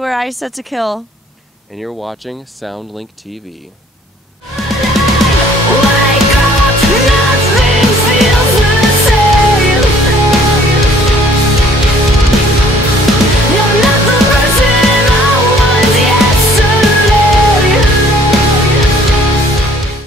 we're Eyes Set to Kill. And you're watching SoundLink TV.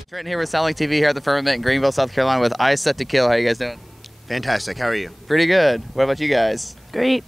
Trent here with SoundLink TV here at the Firmament in Greenville, South Carolina with Eyes Set to Kill. How you guys doing? Fantastic. How are you? Pretty good. What about you guys? Great.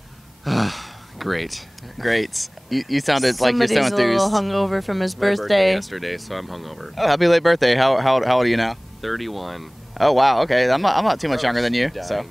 Great. Great. You, you sounded like you're Somebody's so a little hungover from his My birthday birthday. yesterday, so I'm hungover. Oh, happy late birthday. How, how, how old are you now? 31. Oh, wow. Okay. I'm not, I'm not too much younger than you. Dying. So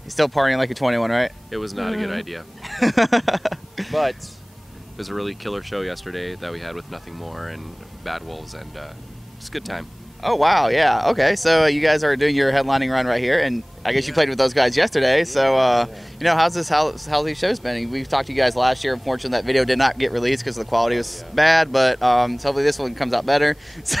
you're still partying like you're 21, right? It was not a good Mhm. idea. but it was a really killer show yesterday that we had with Nothing More and Bad Wolves, and uh, it's a good time. Oh, wow. Yeah. Okay. So uh, you guys are doing your headlining run right here. And I guess you played with those guys yesterday. So, uh, you know, how's this, how, how's these shows been? We've talked to you guys last year. Unfortunately, that video did not get released because the quality was Yeah. bad. But um, so hopefully this one comes out better. So,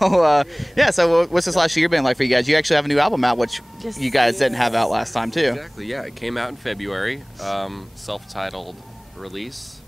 uh, yeah. So what's this last year been like for you guys? You actually have a new album out, which Yes. you guys didn't have out last time, too. Exactly, yeah. It came out in February, um, self titled release.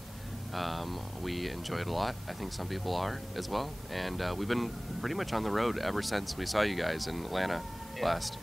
Um, we enjoy it a lot. I think some people are as well. And uh, we've been pretty much on the road ever since we saw you guys in Atlanta last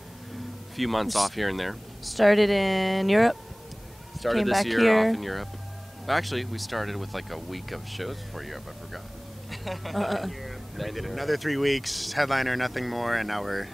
few months off here and there. Started in Europe. Started Came this back year here. off in Europe. Actually, we started with like a week of shows before Europe. I forgot. Uh, We did another three weeks, headliner, nothing more, and now we're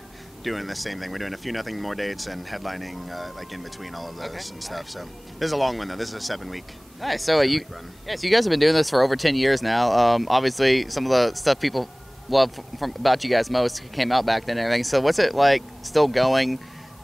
doing the same thing. We're doing a few nothing more dates and headlining uh, like in between all of those Okay. and stuff. So this is a long one though. This is a seven week Nice. So uh, you, run. yeah, so you guys have been doing this for over 10 years now. Um, obviously, some of the stuff people love from, from about you guys most came out back then and everything. So what's it like still going,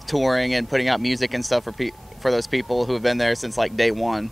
touring and putting out music and stuff for pe- for those people who have been there since like day one?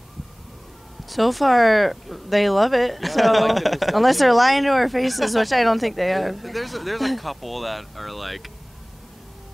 so far, they love it. I So like the new stuff. unless they're lying to our faces, which I don't think they are. There's a, there's a couple that are like,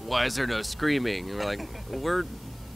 why is there no screaming? And we're like, we're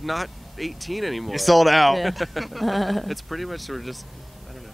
not 18 anymore. You're sold out. Yeah. it's pretty much we're just, I don't know.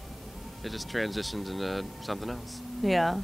It just transitions into something else. yeah.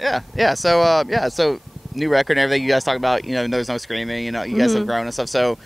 Yeah, yeah. So uh, yeah, so new record and everything. You guys talk about, you know, there's no screaming. You know, you guys have Mhm. grown and stuff. So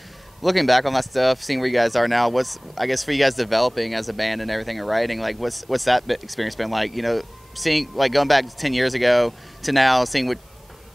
looking back on that stuff, seeing where you guys are now, what's I guess for you guys developing as a band and everything and writing, like what's what's that experience been like? You know, seeing like going back ten years ago to now, seeing what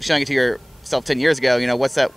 showing it to yourself ten years ago. You know, what's that?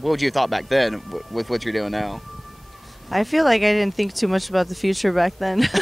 What would you have thought back then w- with what you're doing now? I feel like I didn't think too much about the future back then.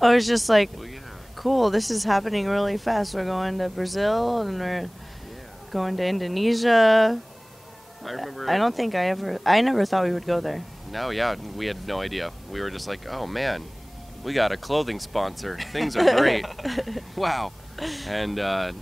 I was just like, Well, yeah. cool, this is happening really fast. We're going to Brazil and we're Yeah. going to Indonesia. I remember. I don't think I ever, I never thought we would go there. No, yeah, we had no idea. We were just like, oh man, we got a clothing sponsor. Things are great. wow. And uh,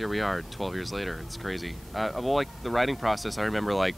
here we are, 12 years later. It's crazy. Uh, well, like the writing process, I remember like,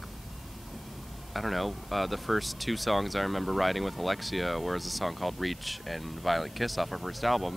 I don't know, uh, the first two songs I remember writing with Alexia was a song called Reach and Violent Kiss off our first album.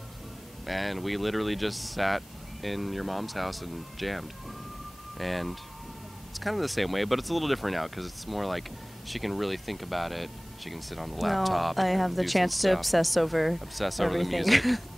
And we literally just sat in your mom's house and jammed. And it's kind of the same way, but it's a little different now because it's more like she can really think about it. She can sit on the laptop. no, I have the chance to obsess over. obsess over the everything. music.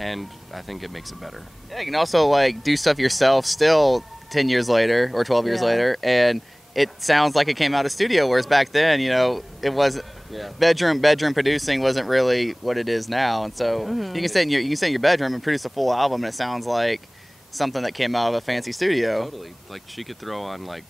and I think it makes it better. Yeah, you can also like do stuff yourself still 10 years later or 12 years Yeah. later and it sounds like it came out of studio whereas back then, you know, it was Yeah. bedroom bedroom producing wasn't really what it is now and so Mhm. you can sit in your you can sit in your bedroom and produce a full album and it sounds like something that came out of a fancy studio. Totally. Like she could throw on like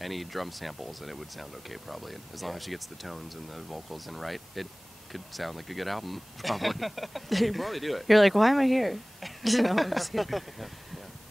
any drum samples and it would sound okay probably. As long as she gets the tones and the vocals in right, it could sound like a good album probably. she could probably do it. You're like, why am I here? no, I'm just kidding.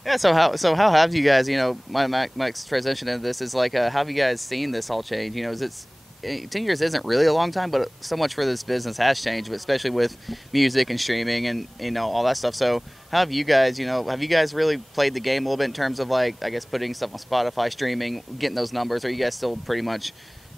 Yeah, so how so how have you guys, you know, my my, my transition into this is like uh, how have you guys seen this all change? You know, is it's eh, 10 years isn't really a long time, but so much for this business has changed, but especially with music and streaming and you know all that stuff. So how have you guys, you know, have you guys really played the game a little bit in terms of like I guess putting stuff on Spotify, streaming, getting those numbers, or are you guys still pretty much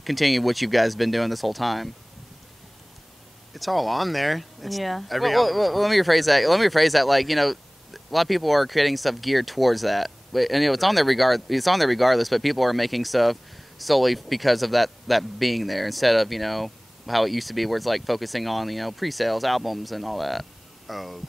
continue what you guys been doing this whole time? It's all on there. It's Yeah. Every well, well, well, let me rephrase that. Let me rephrase that. Like you know, a lot of people are creating stuff geared towards that, but and you know it's on there regard. It's on there regardless. But people are making stuff solely because of that that being there instead of you know how it used to be, where it's like focusing on you know pre-sales, albums, and all that. Oh,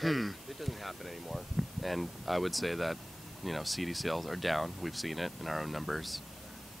hmm. It doesn't happen anymore. And I would say that, you know, CD sales are down. We've seen it in our own numbers.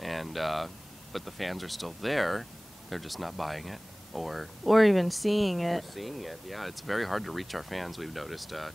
And uh, but the fans are still there. They're just not buying it. Or Or even seeing or it. seeing it. Yeah, it's very hard to reach our fans. We've noticed. Uh,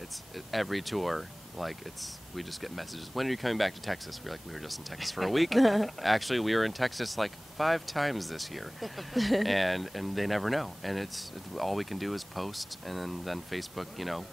it's it, every tour. Like it's we just get messages. When are you coming back to Texas? We're like we were just in Texas for a week. Actually, we were in Texas like five times this year, and and they never know. And it's, it's all we can do is post, and then then Facebook. You know,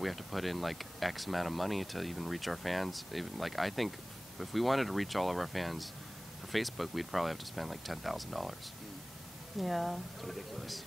we have to put in like X amount of money to even reach our fans. Even like I think if we wanted to reach all of our fans for Facebook, we'd probably have to spend like ten thousand dollars. Yeah. It's ridiculous.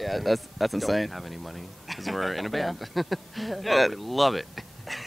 Yeah, that's that's We insane. Don't have any money because we're in a band. Yeah. we love it.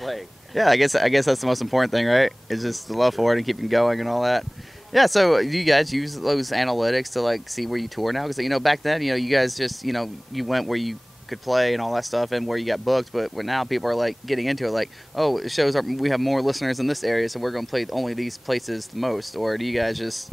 Playing. Yeah, I guess I guess that's the most important thing, right? Is just the love for it and keeping going and all that. Yeah, so do you guys use those analytics to like see where you tour now? Because you know back then, you know, you guys just you know you went where you could play and all that stuff and where you got booked. But where now people are like getting into it, like, oh, it shows our, we have more listeners in this area, so we're going to play only these places the most. Or do you guys just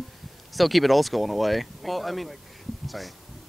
still keep it old school in a way? Well, I mean, Sorry.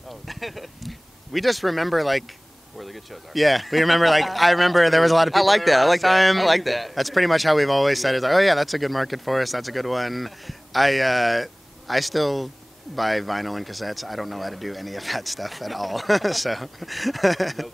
oh, We just remember like where the good shows are. yeah, we remember like I remember there was a lot of people. I like that. I last like that. time. I like that. That's pretty much how we've always said it. Like, oh yeah, that's a good market for us. That's a good one. I uh, I still buy vinyl and cassettes. I don't know how to do any of that stuff at all. so Nope, doesn't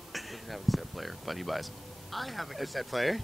have a cassette player, but he buys. them. I have a cassette player.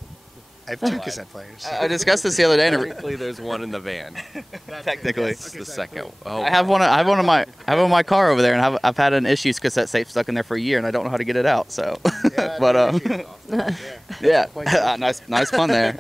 I have two Lied. cassette players. I I discussed this the other day. And Technically, there's one in the van. technically, It's the second. Oh, I have one. I have one of my. I have one in my car over there, and I've, I've had an issues cassette tape stuck in there for a year, and I don't know how to get it out. So, but um, yeah, Ah, nice, nice fun there.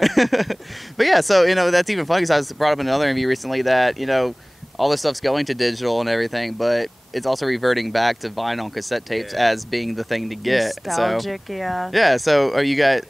but yeah, so you know that's even funny because I was brought up in another interview recently that you know all this stuff's going to digital and everything, but it's also reverting back to vinyl and cassette tapes Yeah. as being the thing to get. So Nostalgic, yeah. yeah, so are you guys?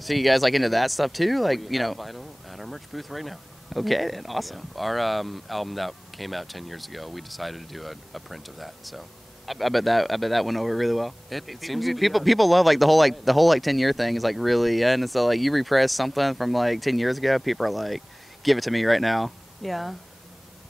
So you guys like into that stuff too? Like We you know? have vinyl at our merch booth right now. Okay, then awesome. Yeah. Our um, album that came out 10 years ago, we decided to do a, a print of that. So I, I bet that I bet that went over really well. it, it seems to be people on. people love like the whole like the whole like 10 year thing is like really and so like you repress something from like 10 years ago people are like give it to me right now Yeah.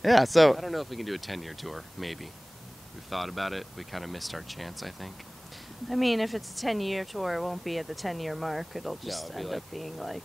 yeah So I don't know if we can do a 10 year tour. Maybe. We've thought about it. We kind of missed our chance, I think. I mean, if it's a 10 year tour, it won't be at the 10 year mark. It'll just it'll end like- up being like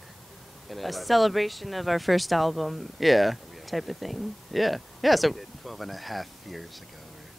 And a then- celebration of our first album yeah type of thing. yeah yeah so we did 12 and a half years ago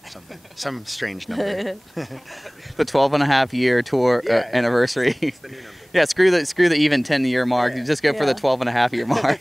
or something. Some strange number. the 12 and a half year tour uh, Yeah. anniversary It's the new number. yeah screw the screw the even 10 year mark Yeah. just go for the Yeah. 12 and a half year mark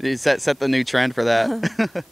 you set set the new trend for that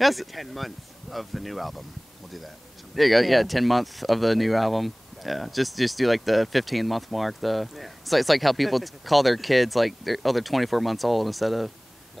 Yes. 10 months of the new album. We'll do that. there you go yeah. Yeah. 10 month of the new album yeah just just do like the 15 month mark the Yeah. it's like, it's like how people call their kids like they're, oh they're 24 months old instead of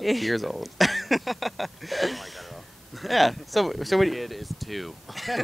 years old I don't like that at all. yeah so so what do you, kid is two.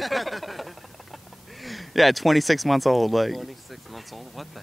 Yeah, 26 months old. Like, 26 months old. What the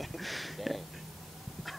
heck? Dang.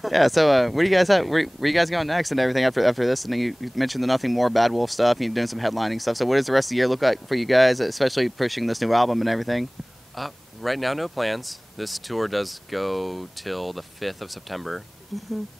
yeah. So, uh, where do you guys at? Where, where you guys going next and everything after after this? And then you, you mentioned the Nothing More Bad Wolf stuff. And you're doing some headlining stuff. So, what does the rest of the year look like for you guys, especially pushing this new album and everything? Uh, right now, no plans. This tour does go till the 5th of September.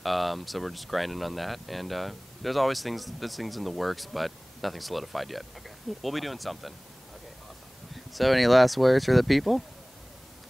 Um, so we're just grinding on that. And uh, there's always things, there's things in the works, but nothing solidified yet. Yeah. We'll be doing something. So, any last words for the people?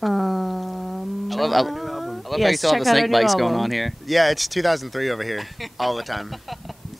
Um, I love- I- Our. I love how you Yes, still have the snake new bikes going on here. Yeah, it's 2003 over here all the time.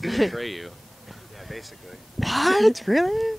Betray you. Yeah, basically. What? really?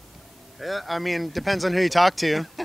Yeah, I mean, depends on who you talk to.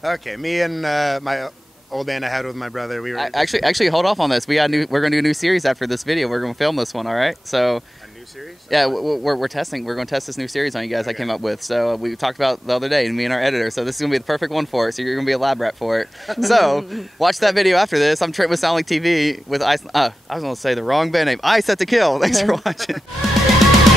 Tell the story. Okay, me and uh, my old band I had with my brother, we were I, actually, actually, hold off on this. We got a new. We're gonna do a new series after this video. We're gonna film this one. All right. So, a new series. yeah, we're, we're, we're testing. We're gonna test this new series on you guys. I came up with. So we talked about the other day, and me and our editor. So this is gonna be the perfect one for it. So you're gonna be a lab rat for it. So watch that video after this. I'm Trent with Sound Like TV with Ice. Uh, I was gonna say the wrong band name. Eyes Set to Kill. Thanks for watching.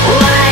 Why